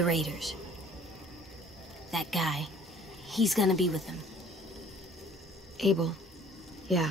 The Raiders. That guy. He's gonna be with them. Abel. Yeah.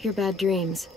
Your bad dreams.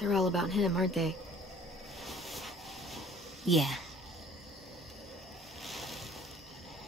They're all about him, aren't they? Yeah.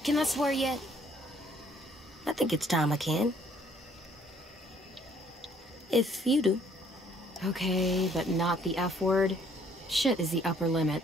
Can I swear yet? I think it's time I can. If you do. Okay, but not the F word. Shit is the upper limit.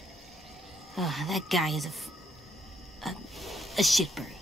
Ah, that guy is a... f- a, a shitbird.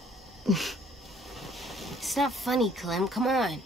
it's not funny, Clem. Come on.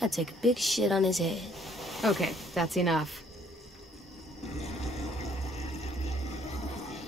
I'd take a big shit on his head. Okay, that's enough.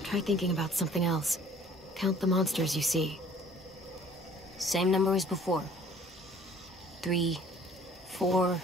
Try thinking about something else. Count the monsters you see. Same number as before. Three, four.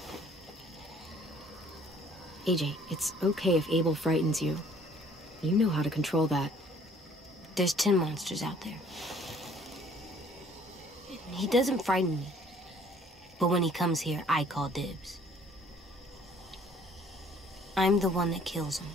AJ, it's okay if Abel frightens you. You know how to control that. There's ten monsters out there. He doesn't frighten me. But when he comes here, I call dibs. I'm the one that kills him.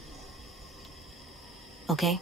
Okay?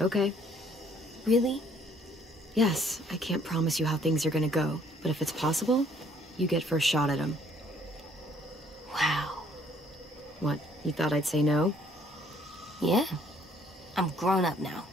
Okay. Really? Yes, I can't promise you how things are gonna go, but if it's possible, you get first shot at him. What, you thought I'd say no? Yeah. I'm grown up now,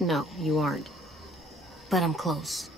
No, you aren't. but I'm close.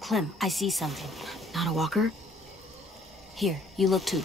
Clem, I see something. Not a walker? Here, you look too.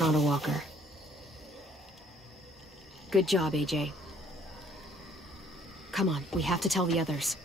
Not a walker. Good job, AJ. Come on, we have to tell the others.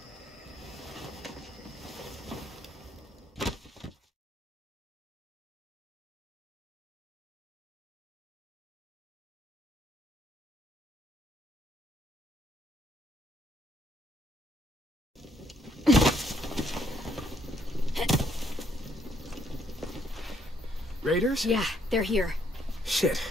Yeah, they're here. Shit.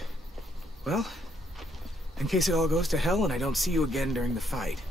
Well, in case it all goes to hell and I don't see you again during the fight,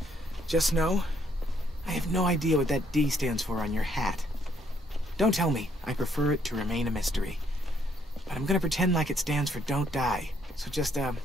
just know I have no idea what that D stands for on your hat. Don't tell me. I prefer it to remain a mystery. But I'm gonna pretend like it stands for don't die. So just, um,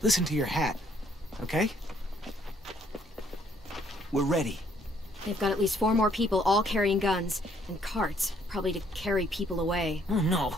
listen to your hat, okay? We're ready. They've got at least four more people all carrying guns. And carts, probably to carry people away. Oh no.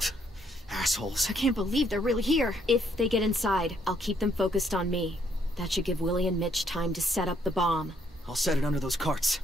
Assholes. I can't believe they're really here. If they get inside, I'll keep them focused on me. That should give Willy and Mitch time to set up the bomb. I'll set it under those carts.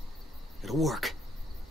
It'll work.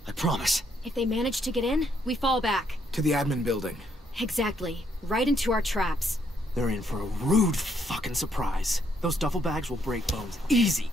I promise. If they manage to get in, we fall back. To the admin building. Exactly. Right into our traps. They're in for a rude fucking surprise. Those duffel bags will break bones. Easy.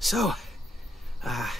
So, uh,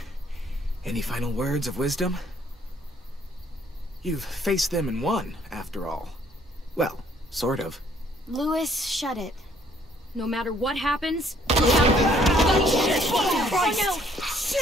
any final words of wisdom? You've faced them and won, after all. Well, sort of. Louis, shut it. No matter what happens,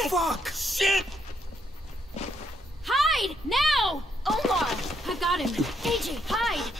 Fuck! Shit! hide now! Omar, I got him. AJ, hide!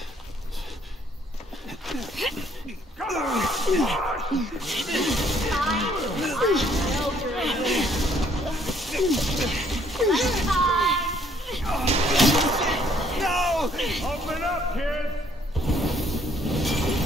No! Open up, kids!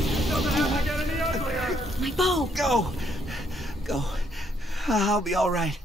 It doesn't have to get any uglier! My bow! Go! Go. I'll be alright.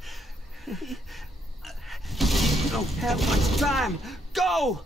Don't have much time. Go!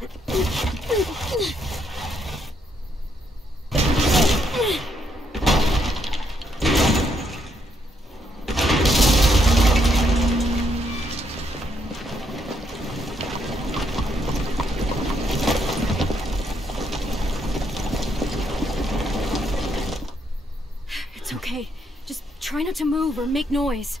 Not to move or make noise.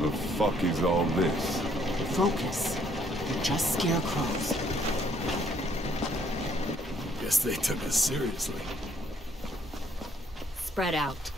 The fuck is all this? Focus. They're just scarecrows. Guess they took us seriously. Spread out.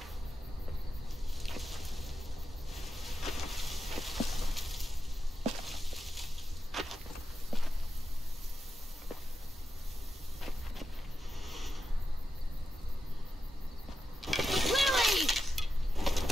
Lilly!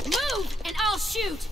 Move, and I'll shoot!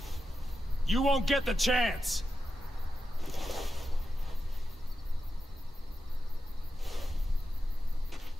You won't get the chance.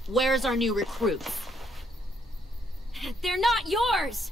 Where's our new recruits? They're not yours!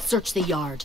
Search the yard.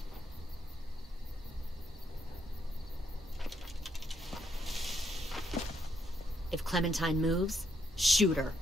If Clementine moves, shoot her.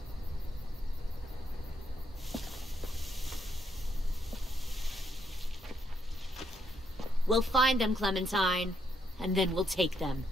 We'll find them, Clementine, and then we'll take them.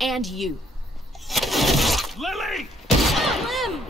And you. Lilly! Lim!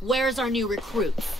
Where's our new recruits?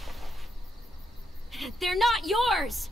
They're not yours!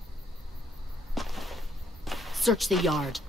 Search the yard.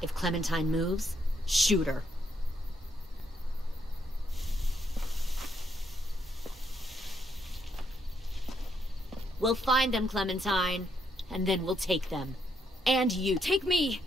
If Clementine moves, shoot her. We'll find them, Clementine, and then we'll take them. And you. Take me!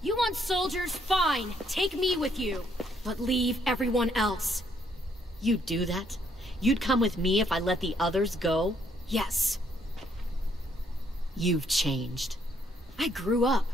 You want soldiers? Fine. Take me with you. But leave everyone else. You'd do that? You'd come with me if I let the others go? Yes. You've changed. I grew up.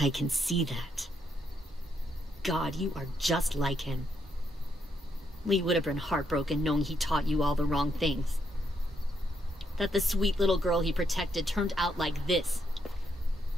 I can see that. God, you are just like him. Lee would have been heartbroken knowing he taught you all the wrong things. That the sweet little girl he protected turned out like this.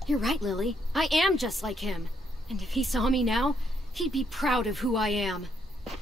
You're right, Lilly. I am just like him. And if he saw me now, he'd be proud of who I am.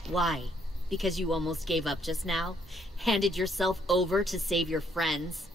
Why? Because you almost gave up just now? Handed yourself over to save your friends?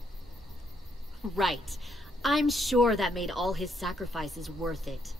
Right. I'm sure that made all his sacrifices worth it.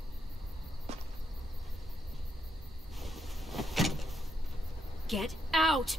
Get out!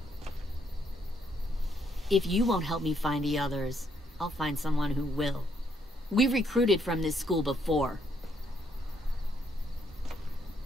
If you won't help me find the others, I'll find someone who will. We recruited from this school before.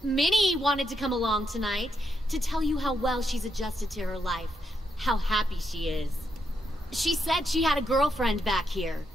Minnie wanted to come along tonight to tell you how well she's adjusted to her life, how happy she is. She said she had a girlfriend back here.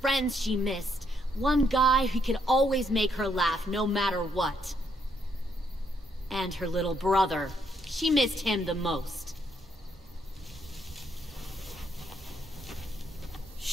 Friends she missed. One guy who could always make her laugh no matter what. And her little brother. She missed him the most.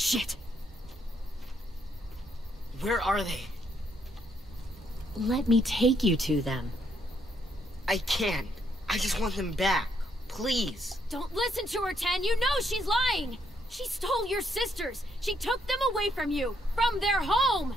Shit! Where are they? Let me take you to them. I can't. I just want them back. Please. Don't listen to her, Tenn! You know she's lying! She stole your sisters! She took them away from you! From their home!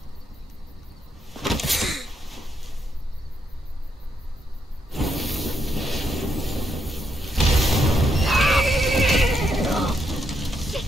Shit!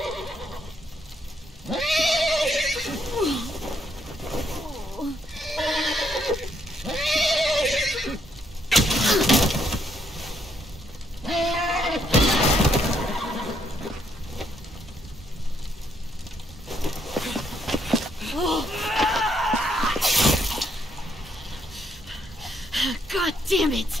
God damn it!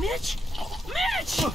Mitch! Mitch! No!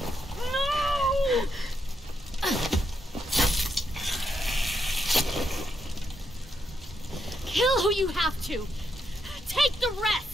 Kill who you have to! Take the rest!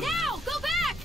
Now! Go back!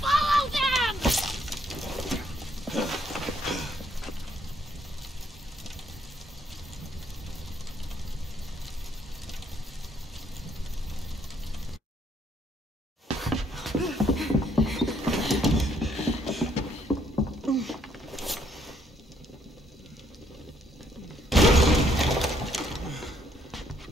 Follow them!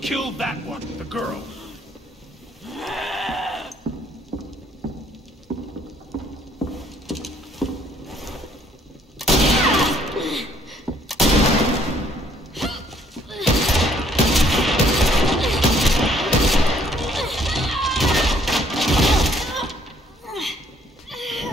Kill that one, the girl.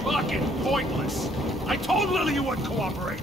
Fucking pointless. I told Lilly you wouldn't cooperate.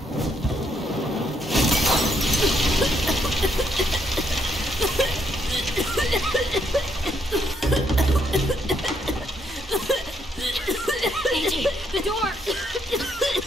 AJ, the door!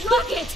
Lock it!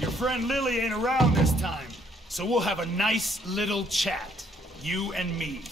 Your friend Lilly ain't around this time, so we'll have a nice little chat. You and me.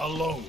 Alone.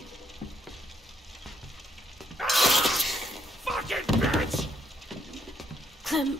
Ah! Fucking bitch! Clem,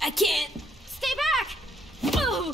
I can't. Stay back! Oh.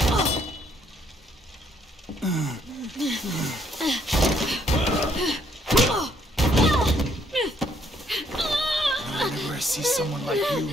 Whenever I see someone like you,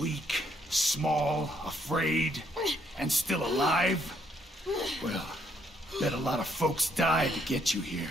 weak, small, afraid, and still alive, well, bet a lot of folks died to get you here.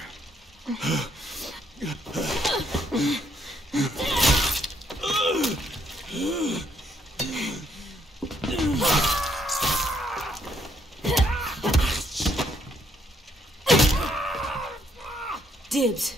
Dibs.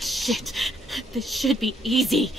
Shit. This should be easy.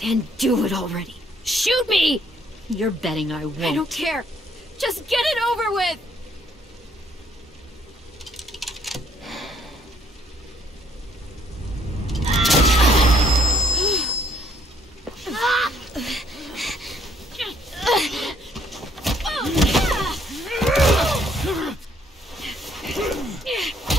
Then do it already. Shoot me! You're betting I won't. I don't care. Just get it over with! ah!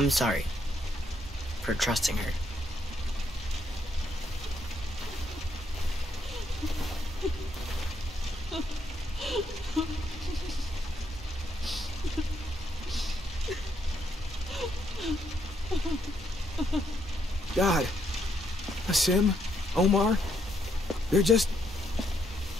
I'm sorry for trusting her. God. Aasim, Omar, they're just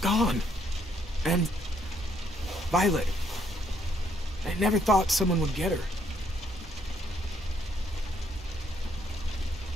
gone. And Violet. I never thought someone would get her.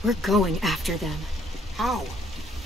We're going after them. How?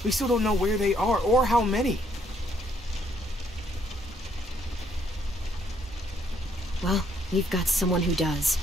We still don't know where they are or how many. Well, we've got someone who does.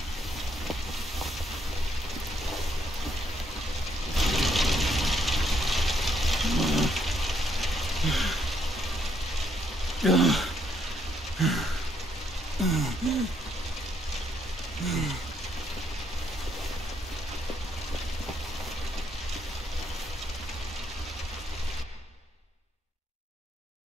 Ugh.